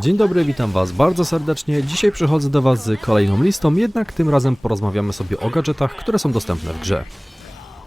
Dzień dobry, witam Was bardzo serdecznie. Dzisiaj przychodzę do Was z kolejną listą, jednak tym razem porozmawiamy sobie o gadżetach, które są dostępne w grze.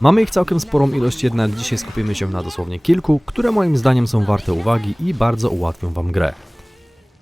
Mamy ich całkiem sporą ilość, jednak dzisiaj skupimy się na dosłownie kilku, które moim zdaniem są warte uwagi i bardzo ułatwią Wam grę.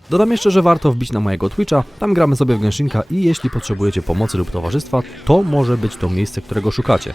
Dodam jeszcze, że warto wbić na mojego Twitcha, tam gramy sobie w Genshinka i jeśli potrzebujecie pomocy lub towarzystwa, to może być to miejsce, którego szukacie.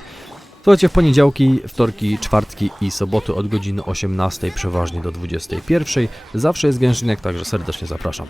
Słuchajcie, w poniedziałki, wtorki, czwartki i soboty od godziny 18 przeważnie do 21. Zawsze jest Genshinek, także serdecznie zapraszam.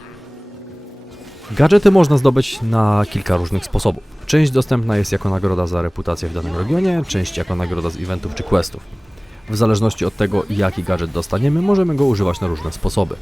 Gadżety można zdobyć na kilka różnych sposobów. Część dostępna jest jako nagroda za reputację w danym regionie, część jako nagroda z eventów czy questów. W zależności od tego, jaki gadżet dostaniemy, możemy go używać na różne sposoby.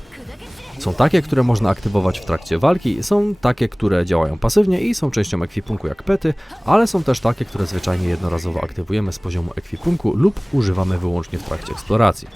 Są takie, które można aktywować w trakcie walki, są takie, które działają pasywnie i są częścią ekwipunku jak pety, ale są też takie, które zwyczajnie jednorazowo aktywujemy z poziomu ekwipunku lub używamy wyłącznie w trakcie eksploracji.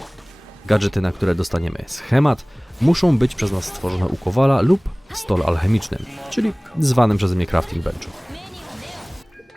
Gadżety, na które dostaniemy schemat, muszą być przez nas stworzone u Kowala lub w stole alchemicznym, czyli zwanym przeze mnie crafting benchu.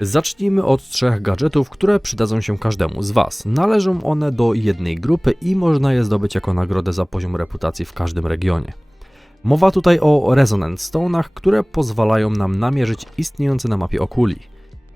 Zacznijmy od trzech gadżetów, które przydadzą się każdemu z Was. Należą one do jednej grupy i można je zdobyć jako nagrodę za poziom reputacji w każdym regionie. Mowa tutaj o Resonance Stone'ach, które pozwalają nam namierzyć istniejące na mapie okuli.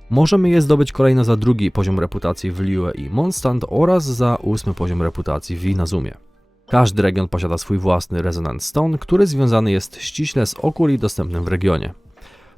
Możemy je zdobyć kolejno za drugi poziom reputacji w Liyue i Mondstadt oraz za ósmy poziom reputacji w Inazumie. Każdy region posiada swój własny Resonance Stone, który związany jest ściśle z okuli dostępnym w regionie.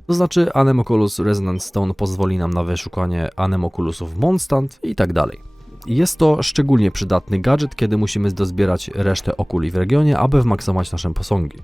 To znaczy Anemoculus Resonance Stone pozwoli nam na wyszukanie Anemoculusów w Mondstadt i tak dalej. Jest to szczególnie przydatny gadżet, kiedy musimy dozbierać resztę okuli w regionie, aby wmaksować nasze posągi.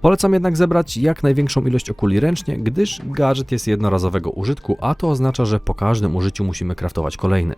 Polecam jednak zebrać jak największą ilość okuli ręcznie, gdyż gadżet jest jednorazowego użytku, a to oznacza, że po każdym użyciu musimy kraftować kolejny.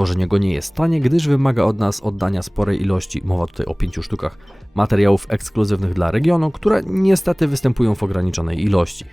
Stworzenie go nie jest tanie, gdyż wymaga od nas oddania sporej ilości, mowa tutaj o 5 sztukach, materiałów ekskluzywnych dla regionu, które niestety występują w ograniczonej ilości.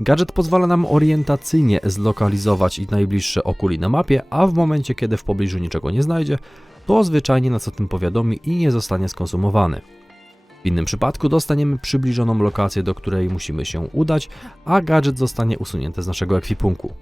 Gadżet pozwala nam orientacyjnie zlokalizować najbliższe okuli na mapie, a w momencie kiedy w pobliżu niczego nie znajdzie, to zwyczajnie nas o tym powiadomi i nie zostanie skonsumowany. W innym przypadku dostaniemy przybliżoną lokację, do której musimy się udać, a gadżet zostanie usunięty z naszego ekwipunku.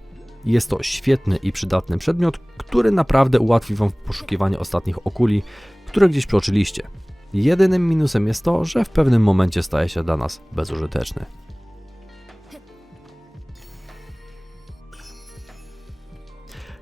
Jest to świetny i przydatny przedmiot, który naprawdę ułatwi Wam poszukiwanie ostatnich okuli, które gdzieś przeoczyliście. Jedynym minusem jest to, że w pewnym momencie staje się dla nas bezużyteczny.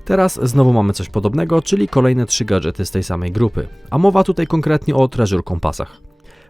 Teraz znowu mamy coś podobnego, czyli kolejne trzy gadżety z tej samej grupy. A mowa tutaj konkretnie o Treasure Kompasach.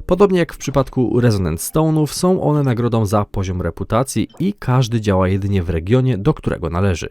Podobnie jak w przypadku Resonance Stone'ów, są one nagrodą za poziom reputacji i każdy działa jedynie w regionie, do którego należy.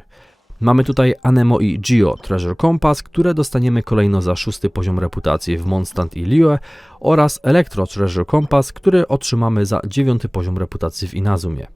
Mamy tutaj Anemo i Geo Treasure Compass, które dostaniemy kolejno za szósty poziom reputacji w Mondstadt i Liyue oraz Electro Treasure Compass, który otrzymamy za dziewiąty poziom reputacji w Inazumie.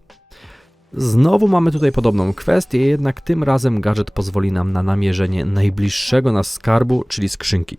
Znowu mamy tutaj podobną kwestię, jednak tym razem gadżet pozwoli nam na namierzenie najbliższego nas skarbu, czyli skrzynki.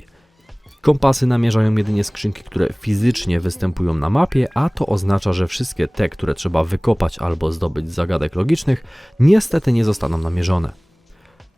Kompasy namierzają jedynie skrzynki, które fizycznie występują na mapie, a to oznacza, że wszystkie te, które trzeba wykopać albo zdobyć z zagadek logicznych, niestety nie zostaną namierzone.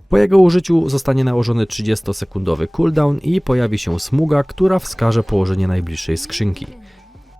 Po jego użyciu zostanie nałożony 30-sekundowy cooldown i pojawi się smuga, która wskaże położenie najbliższej skrzynki.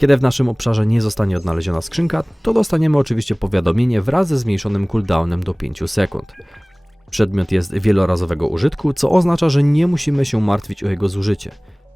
Kiedy w naszym obszarze nie zostanie odnaleziona skrzynka, to dostaniemy oczywiście powiadomienie wraz ze zmniejszonym cooldownem do 5 sekund. Przedmiot jest wielorazowego użytku, co oznacza, że nie musimy się martwić o jego zużycie.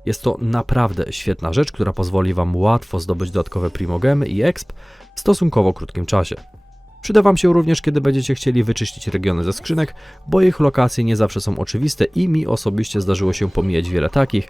Jest to naprawdę świetna rzecz, która pozwoli Wam łatwo zdobyć dodatkowe primogemy i exp w stosunkowo krótkim czasie. Przyda Wam się również, kiedy będziecie chcieli wyczyścić regiony ze skrzynek, bo ich lokacje nie zawsze są oczywiste i mi osobiście zdarzyło się pomijać wiele takich,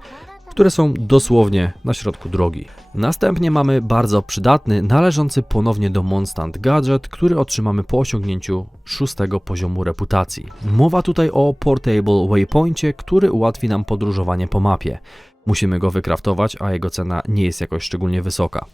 które są dosłownie na środku drogi. Następnie mamy bardzo przydatny, należący ponownie do Mondstadt gadżet, który otrzymamy po osiągnięciu szóstego poziomu reputacji. Mowa tutaj o Portable Waypoincie, który ułatwi nam podróżowanie po mapie. Musimy go wykraftować, a jego cena nie jest jakoś szczególnie wysoka.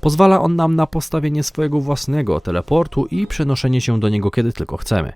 Pozwala on nam na postawienie swojego własnego teleportu i przenoszenie się do niego kiedy tylko chcemy.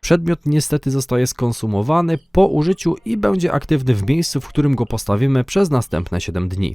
Przedmiot niestety zostaje skonsumowany po użyciu i będzie aktywny w miejscu, w którym go postawimy przez następne 7 dni.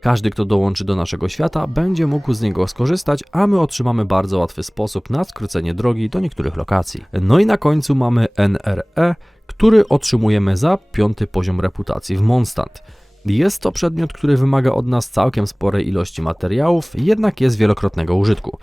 Każdy, kto dołączy do naszego świata, będzie mógł z niego skorzystać, a my otrzymamy bardzo łatwy sposób na skrócenie drogi do niektórych lokacji. No i na końcu mamy NRE, który otrzymujemy za piąty poziom reputacji w Mondstadt. Jest to przedmiot, który wymaga od nas całkiem sporej ilości materiałów, jednak jest wielokrotnego użytku,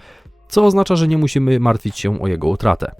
co oznacza, że nie musimy martwić się o jego utratę.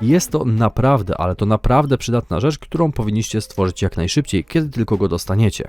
Jest to naprawdę, ale to naprawdę przydatna rzecz, którą powinniście stworzyć jak najszybciej, kiedy tylko go dostaniecie.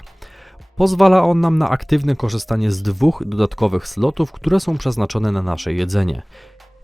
Pozwala on nam na aktywne korzystanie z dwóch dodatkowych slotów, które są przeznaczone na nasze jedzenie.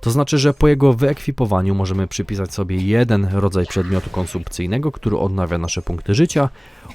To znaczy, że po jego wyekwipowaniu możemy przypisać sobie jeden rodzaj przedmiotu konsumpcyjnego, który odnawia nasze punkty życia,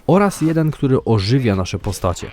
oraz jeden, który ożywia nasze postacie.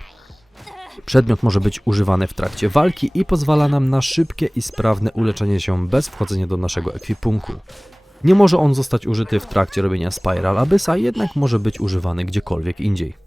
Przedmiot może być używany w trakcie walki i pozwala nam na szybkie i sprawne uleczenie się bez wchodzenia do naszego ekwipunku. Nie może on zostać użyty w trakcie robienia Spiral Abyssa, jednak może być używany gdziekolwiek indziej.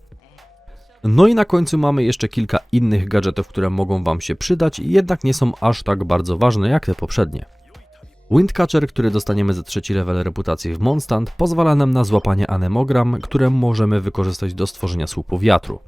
No i na końcu mamy jeszcze kilka innych gadżetów, które mogą Wam się przydać, jednak nie są aż tak bardzo ważne jak te poprzednie. Windcatcher, który dostaniemy za trzeci level reputacji w Mondstadt, pozwala nam na złapanie anemogram, które możemy wykorzystać do stworzenia słupu wiatru.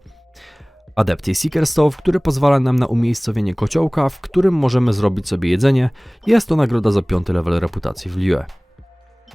Adepty Seeker Stove, który pozwala nam na umiejscowienie kociołka, w którym możemy zrobić sobie jedzenie, jest to nagroda za piąty level reputacji w Liyue.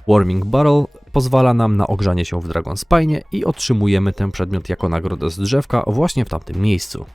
Warming Barrel pozwala nam na ogrzanie się w Dragon Spine i otrzymujemy ten przedmiot jako nagrodę z drzewka właśnie w tamtym miejscu.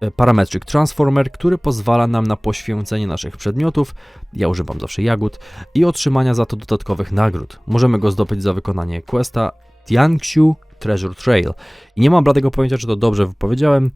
E, Parametric Transformer, który pozwala nam na poświęcenie naszych przedmiotów, ja używam zawsze jagód, i otrzymania za to dodatkowych nagród. Możemy go zdobyć za wykonanie questa Tianxiu Treasure Trail. I nie mam bladego pojęcia, czy to dobrze wypowiedziałem,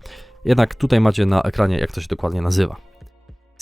jednak tutaj macie na ekranie, jak to się dokładnie nazywa.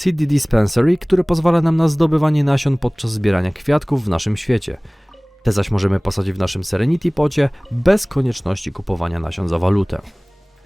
CD Dispensary, który pozwala nam na zdobywanie nasion podczas zbierania kwiatków w naszym świecie. Te zaś możemy posadzić w naszym Serenity Pocie bez konieczności kupowania nasion za walutę.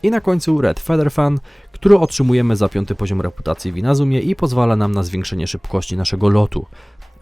I na końcu Red Feather Fan, który otrzymujemy za piąty poziom reputacji w Inazumie i pozwala nam na zwiększenie szybkości naszego lotu.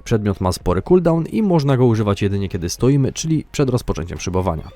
Przedmiot ma spory cooldown i można go używać jedynie kiedy stoimy, czyli przed rozpoczęciem szybowania.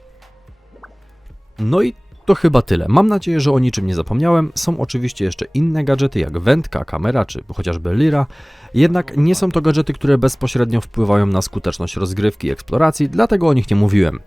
No i to chyba tyle. Mam nadzieję, że o niczym nie zapomniałem. Są oczywiście jeszcze inne gadżety, jak wędka, kamera czy chociażby lira. Jednak nie są to gadżety, które bezpośrednio wpływają na skuteczność rozgrywki i eksploracji, dlatego o nich nie mówiłem.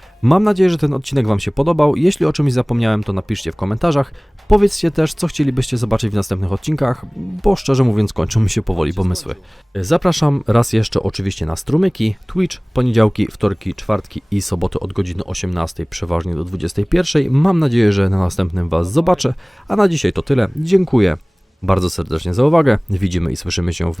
Mam nadzieję, że ten odcinek Wam się podobał. Jeśli o czymś zapomniałem, to napiszcie w komentarzach. Powiedzcie też, co chcielibyście zobaczyć w następnych odcinkach, bo szczerze mówiąc kończą mi się powoli pomysły. Zapraszam raz jeszcze oczywiście na strumyki, Twitch, poniedziałki, wtorki, czwartki i soboty od godziny 18, przeważnie do 21. Mam nadzieję, że na następnym Was zobaczę, a na dzisiaj to tyle. Dziękuję bardzo serdecznie za uwagę. Widzimy i słyszymy się w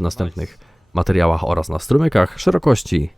następnych materiałach oraz na strumykach szerokości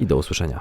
i do usłyszenia.